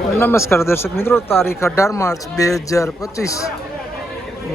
નમસ્કાર દર્શક મિત્રો, તારીખ અઢાર માર્ચ બે હજાર પચીસ,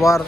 વાર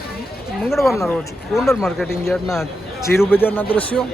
મંગળવારના રોજ ગોંડલ માર્કેટિંગ યાર્ડના જીરુ બજારના દ્રશ્યો.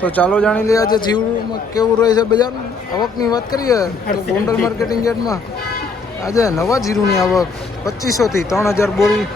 તો ચાલો જાણી લઈએ આજે જીરુમાં કેવું રહે છે બજાર આવકની વાત કરીએ તો ગોંડલ માર્કેટિંગ યાર્ડમાં આજે નવા જીરુની આવક પચીસોથી ત્રણ હજાર બોરી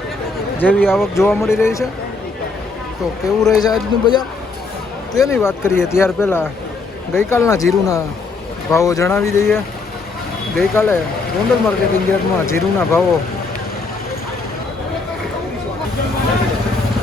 જેવી આવક જોવા મળી રહી છે. તો કેવું રહે છે આજનું બજાર? તેની વાત કરીએ, ત્યાર પહેલાં ગઈકાલના જીરુના ભાવો જણાવી દઈએ. ગઈકાલે ગોંડલ માર્કેટિંગ યાર્ડમાં જીરુના ભાવો.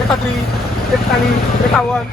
એકત્રીસ એકતાલીસ એકાવન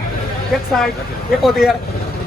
એકસાઠ એકોતેર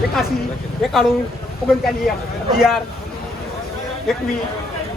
એકાસી એકાણું ઓગણચાલીસ અગિયાર એકવીસ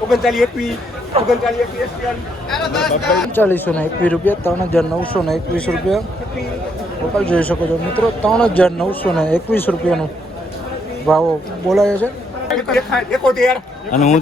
ઓગણચાલીસ એકવીસ ચાલીસો ને એકવીસ રૂપિયા ત્રણ હજાર નવસો ને એકવીસ રૂપિયા. ટોટલ જોઈ શકો છો મિત્રો ત્રણ હજાર નવસો ને એકવીસ રૂપિયાનો ભાવો બોલાયો છે. અને હું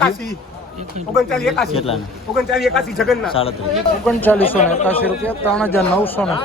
ઓગણચાલીસ ને એકાસી રૂપિયા ત્રણ હજાર નવસો ને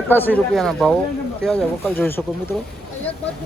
એકાસી રૂપિયાના ભાવો. ત્યાં જ વકલ જોઈ શકો મિત્રો.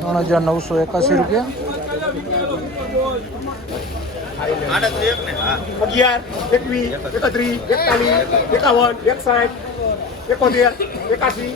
ત્રણ હજાર નવસો એકાસી રૂપિયા. અગિયાર એકવીસ એકત્રીસ એકતાલીસ એકાવન એકસાઠ એકોતેર એકાસી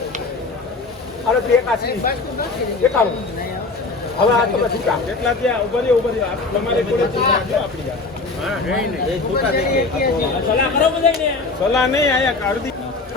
આડત્રીસ એકાસી એકાવન. હવે આ તમે છૂટા કેટલા ત્યાં ઉભરી ઉભરી તમારે જોડે છૂટા જો આપણી સલાહ નહીં આયા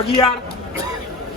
અગિયાર.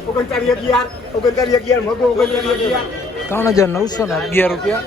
ઓગણચાલીસ અગિયાર ઓગણચાલીસ અગિયાર મગો ઓગણચાલીસ અગિયાર. ત્રણ હજાર નવસો ને અગિયાર રૂપિયા.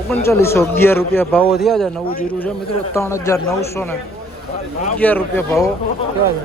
ઓગણચાલીસો અગિયાર રૂપિયા ભાવો થયા છે નવું જીરું છે મિત્રો ત્રણ હજાર નવસો ને અગિયાર રૂપિયા ભાવો થયા છે.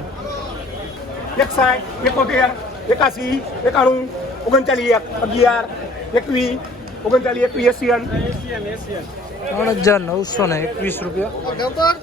એકસાઠ એકોતેર એકાસી એકાણું ઓગણચાલીસ એક અગિયાર એકવીસ ઓગણચાલીસ એકવીસ એશિયન ત્રણ હજાર નવસો ને એકવીસ રૂપિયા.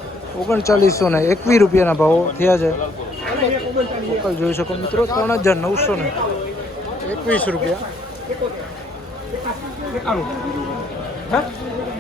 ઓગણચાલીસો ને એકવીસ રૂપિયાના ભાવો થયા છે. લોકલ જોઈ શકો મિત્રો ત્રણ હજાર નવસો ને એકવીસ રૂપિયા. એકાણું હા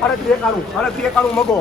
અડત્રીસ એકાણું અડત્રીસ એકાણું મગો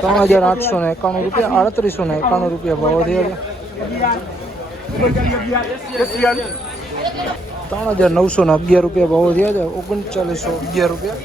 ત્રણ હજાર આઠસો ને એકાણું રૂપિયા આડત્રીસો ને એકાણું રૂપિયા ભાવો થયા છે. ત્રણ હજાર નવસો ને અગિયાર રૂપિયા ભાવો થયા છે. ઓગણચાલીસો અગિયાર રૂપિયા.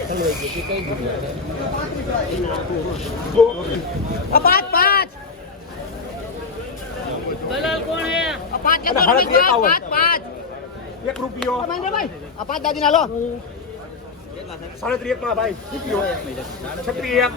પાંચ એક.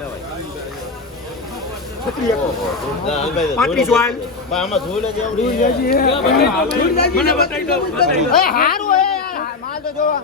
પાંત્રીસ વાલ હારું હે યાર માલ તો જોવા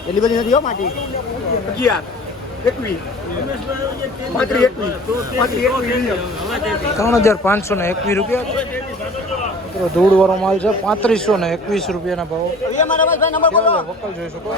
એટલી બધી નથી હો માટી અગિયાર ત્રણ હજાર પાંચસો ને એકવીસ રૂપિયા. મિત્રો ધૂળવાળો માલ છે. પાંત્રીસો ને એકવીસ રૂપિયાના ભાવ. એ મારા ભાઈ નંબર બોલો વકલ જોઈ શકો.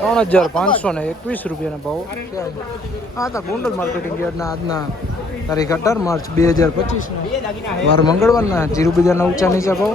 ત્રણ હજાર પાંચસો ને એકવીસ રૂપિયાના ભાવ. આ હતા ગોંડલ માર્કેટિંગ યાર્ડના આજના તારીખ અઢાર માર્ચ બે હજાર પચીસના. વાર મંગળવારના જીરું બજારના ઊંચા નીચા ભાવ.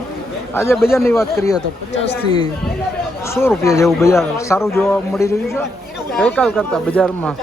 આજે બજારની વાત કરીએ તો પચાસથી સો રૂપિયા જેવું બજાર સારું જોવા મળી રહ્યું છે. ગઈકાલ કરતાં બજારમાં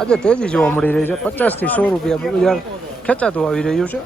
આજે તેજી જોવા મળી રહી છે. પચાસથી સો રૂપિયા બજાર ખેંચાતું આવી રહ્યું છે.